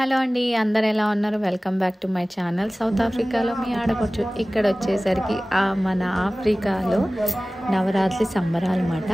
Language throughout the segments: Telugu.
హలో అండి అందరు ఎలా ఉన్నారు? Welcome back to my channel south ఆఫ్రికాలో మీ ఆడపడుచు ఇక్కడ వచ్చేసరికి ఆ మన ఆఫ్రికాలో నవరాత్రి సంబరాలు అన్నమాట.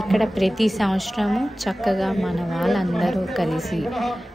ఇక్కడ ప్రతి సంవత్సరము చక్కగా మన వాళ్ళందరూ కలిసి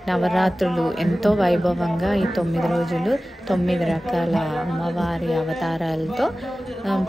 నవరాత్రులు ఎంతో వైభవంగా ఈ తొమ్మిది రోజులు తొమ్మిది రకాల అమ్మవారి అవతారాలతో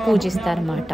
పూజిస్తారన్నమాట.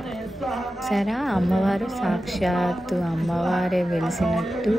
సరే అమ్మవారు సాక్షాత్తు అమ్మవారే వెలిసినట్టు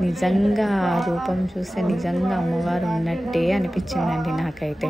నిజంగా ఆ రూపం చూస్తే నిజంగా అమ్మవారు ఉన్నట్టే అనిపించిందండి నాకైతే.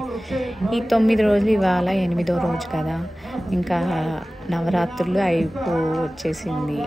ఈ తొమ్మిది రోజులు ఇవాళ ఎనిమిదో రోజు కదా. ఇంకా నవరాత్రులు అయిపో వచ్చేసింది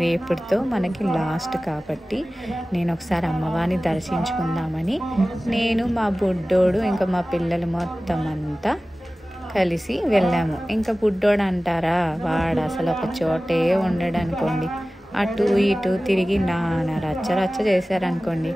రేపటితో మనకి లాస్ట్ కాబట్టి నేను ఒకసారి అమ్మవారిని దర్శించుకుందామని నేను మా బుడ్డోడు ఇంకా మా పిల్లలు మొత్తం అంతా కలిసి వెళ్ళాము. ఇంకా బుడ్డోడు అంటారా? వాడు అసలు ఒక చోటే ఉండడు అనుకోండి అటు ఇటు తిరిగి నాన్న రచ్చ రచ్చ చేశారనుకోండి.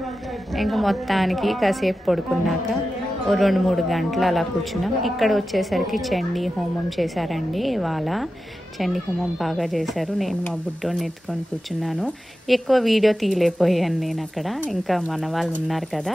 ఇంకా మొత్తానికి కాసేపు పడుకున్నాక ఓ రెండు మూడు గంటలు అలా కూర్చున్నాం. ఇక్కడ వచ్చేసరికి చండి హోమం చేశారండి ఇవాళ. చండి హోమం బాగా చేశారు. నేను మా బుడ్డోని ఎత్తుకొని కూర్చున్నాను. ఎక్కువ వీడియో తీయలేకపోయాను నేను అక్కడ. ఇంకా మన వాళ్ళు ఉన్నారు కదా.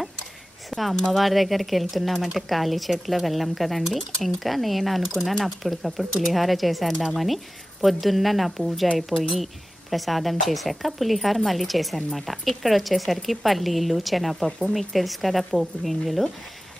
సో అమ్మవారి దగ్గరికి వెళ్తున్నామంటే ఖాళీ చేతిలో వెళ్ళాం కదండి. ఇంకా నేను అనుకున్నాను అప్పటికప్పుడు పులిహార చేసేద్దామని. పొద్దున్న నా పూజ అయిపోయి ప్రసాదం చేశాక పులిహార మళ్ళీ చేశానమాట. ఇక్కడ వచ్చేసరికి పల్లీలు శనగపప్పు మీకు తెలుసు కదా పోపు గింజలు.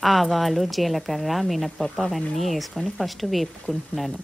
ఆవాలు జీలకర్ర మినప్పప్పు అవన్నీ వేసుకొని ఫస్ట్ వేపుకుంటున్నాను.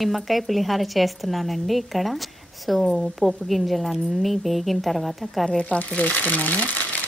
నిమ్మకాయ పులిహార చేస్తున్నానండి ఇక్కడ. సో పోపు గింజలు అన్నీ వేగిన తర్వాత కరివేపాకు వేసుకున్నాను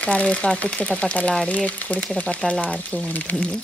కరివేపాకు చిటపటలాడి ఎప్పుడు చిటపటలాడుతూ ఉంటుంది.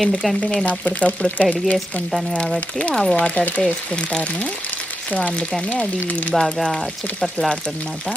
ఎందుకంటే నేను అప్పటికప్పుడు కడిగి వేసుకుంటాను కాబట్టి ఆ వాటర్తో వేసుకుంటాను. సో అందుకని అది బాగా చిటపటలాడుతుందన్నమాట.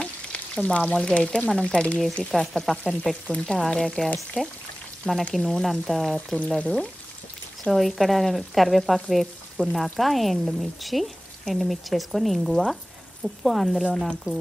సో మామూలుగా అయితే మనం కడిగేసి కాస్త పక్కన పెట్టుకుంటే ఆరాక వేస్తే మనకి నూనె అంత తుల్లదు. సో ఇక్కడ కరివేపాకు వేపుకున్నాక ఎండుమిర్చి ఎండుమిర్చి వేసుకొని ఇంగువ ఉప్పు అందులో నాకు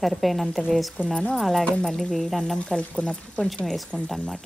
సరిపోయినంత వేసుకున్నాను. అలాగే మళ్ళీ వేడి అన్నం కలుపుకున్నప్పుడు కొంచెం వేసుకుంటాను అనమాట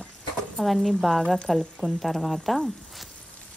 అవన్నీ బాగా కలుపుకున్న తర్వాత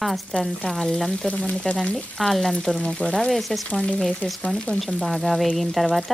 కాస్తంత అల్లం తురుము ఉంది కదండి ఆ అల్లం తురుము కూడా వేసేసుకోండి. వేసేసుకొని కొంచెం బాగా వేగిన తర్వాత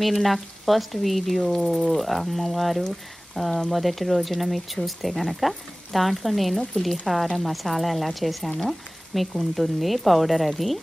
మీరు నాకు ఫస్ట్ వీడియో అమ్మవారు మొదటి రోజున మీరు చూస్తే కనుక దాంట్లో నేను పులిహార మసాలా ఎలా చేశానో మీకు ఉంటుంది పౌడర్ అది.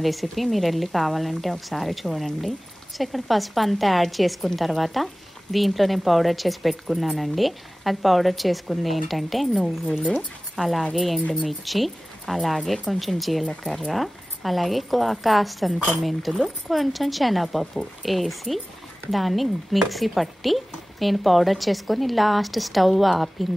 రెసిపీ మీరు వెళ్ళి కావాలంటే ఒకసారి చూడండి. సో ఇక్కడ పసుపు అంతా యాడ్ చేసుకున్న తర్వాత దీంట్లో నేను పౌడర్ చేసి పెట్టుకున్నానండి. అది పౌడర్ చేసుకుంది ఏంటంటే నువ్వులు అలాగే ఎండుమిర్చి అలాగే కొంచెం జీలకర్ర అలాగే కా- కాస్తంత మెంతులు కొంచెం శనగపప్పు వేసి దాన్ని మిక్సీ పట్టి నేను పౌడర్ చేసుకొని లాస్ట్ స్టవ్ ఆపిన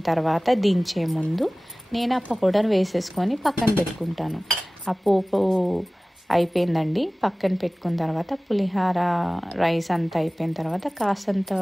తర్వాత దించే ముందు నేను ఆ పౌడర్ వేసేసుకొని పక్కన పెట్టుకుంటాను. ఆ పోపు అయిపోయిందండి. పక్కన పెట్టుకున్న తర్వాత పులిహార రైస్ అంతా అయిపోయిన తర్వాత కాస్తంత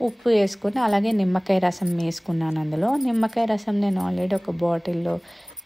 ఉప్పు వేసుకొని అలాగే నిమ్మకాయ రసం వేసుకున్నాను అందులో. నిమ్మకాయ రసం నేను ఆల్రెడీ ఒక బాటిల్లో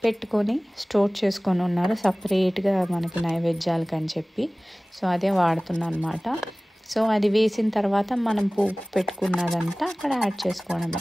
పెట్టుకొని స్టోర్ చేసుకొని ఉన్నారు. సపరేట్గా మనకి నైవేద్యాలకు అని చెప్పి. సో అదే వాడుతున్నాను అనమాట సో అది వేసిన తర్వాత మనం పోపు పెట్టుకున్నదంతా అక్కడ యాడ్ చేసుకోవడమే.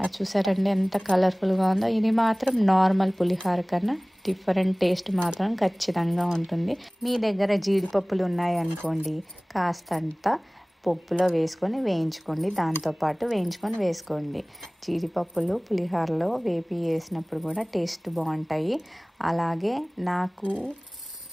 అది చూసారండి ఎంత కలర్ఫుల్గా ఉందో. ఇది మాత్రం నార్మల్ పులిహార కన్నా డిఫరెంట్ టేస్ట్ మాత్రం ఖచ్చితంగా ఉంటుంది. మీ దగ్గర జీడిపప్పులు ఉన్నాయనుకోండి కాస్తంత పప్పులో వేసుకొని వేయించుకోండి. దాంతోపాటు వేయించుకొని వేసుకోండి. జీడిపప్పులు పులిహోరలో వేపి వేసినప్పుడు కూడా టేస్ట్ బాగుంటాయి. అలాగే నాకు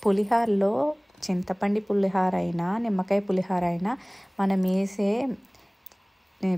పులిహోరలో చింతపండి పులిహోర అయినా నిమ్మకాయ పులిహోర అయినా మనం వేసే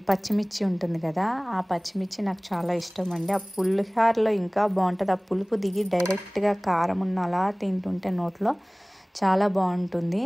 పచ్చిమిర్చి ఉంటుంది కదా ఆ పచ్చిమిర్చి నాకు చాలా ఇష్టం అండి. ఆ పులిహోరలో ఇంకా బాగుంటుంది. ఆ పులుపు దిగి డైరెక్ట్గా కారం ఉన్న అలా తింటుంటే నోట్లో చాలా బాగుంటుంది.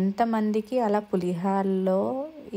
ఎంతమందికి అలా పులిహోరలో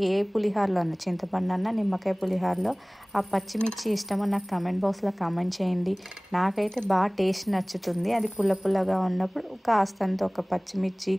ఏ పులిహోరలో అన్న చింతపండు అన్న నిమ్మకాయ పులిహోరలో ఆ పచ్చిమిర్చి ఇష్టమో నాకు కమెంట్ బాక్స్లో కమెంట్ చేయండి. నాకైతే బాగా టేస్ట్ నచ్చుతుంది. అది పుల్ల పుల్లగా ఉన్నప్పుడు కాస్తంత ఒక పచ్చిమిర్చి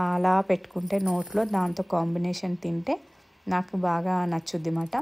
అలా పెట్టుకుంటే నోట్లో దాంతో కాంబినేషన్ తింటే నాకు బాగా నచ్చుద్ది అన్నమాట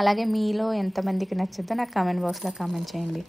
అలాగే మీలో ఎంతమందికి నచ్చుద్దో నాకు కామెంట్ బాక్స్లో కమెంట్ చేయండి.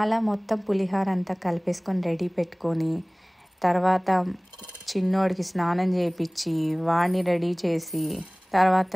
అలా మొత్తం పులిహోర అంతా కలిపేసుకొని రెడీ పెట్టుకొని తర్వాత చిన్నోడికి స్నానం చేయించి వాడిని రెడీ చేసి తర్వాత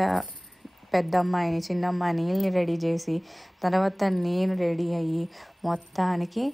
పెద్ద అమ్మాయిని చిన్న అమ్మాయిని రెడీ చేసి తర్వాత నేను రెడీ అయ్యి మొత్తానికి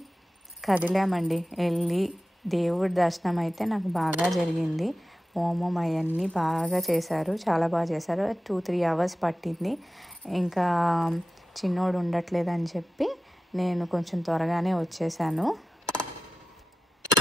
కదిలామండి. వెళ్ళి దేవుడి దర్శనం అయితే నాకు బాగా జరిగింది. హోమం అవన్నీ బాగా చేశారు చాలా బాగా చేశారు. టూ త్రీ అవర్స్ పట్టింది. ఇంకా చిన్నోడు ఉండట్లేదని చెప్పి నేను కొంచెం త్వరగానే వచ్చేసాను.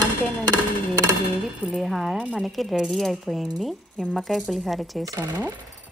అంతేనండి. వేడి వేడి పులిహార మనకి రెడీ అయిపోయింది. నిమ్మకాయ పులిహార చేశాను.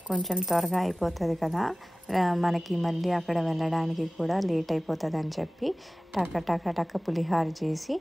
కొంచెం త్వరగా అయిపోతుంది కదా. మనకి మళ్ళీ అక్కడ వెళ్ళడానికి కూడా లేట్ అయిపోతుంది అని చెప్పి టక టక టక పులిహార చేసి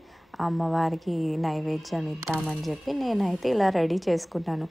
అమ్మవారికి నైవేద్యం ఇద్దామని చెప్పి నేనైతే ఇలా రెడీ చేసుకున్నాను.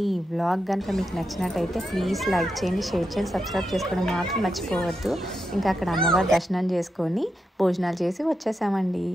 ఈ బ్లాగ్ కనుక మీకు నచ్చినట్టయితే ప్లీజ్ లైక్ చేయండి షేర్ చేయండి సబ్స్క్రైబ్ చేసుకోవడం మాత్రం మర్చిపోవద్దు. ఇంకా అక్కడ అమ్మవారి దర్శనం చేసుకొని భోజనాలు చేసి వచ్చేసామండి.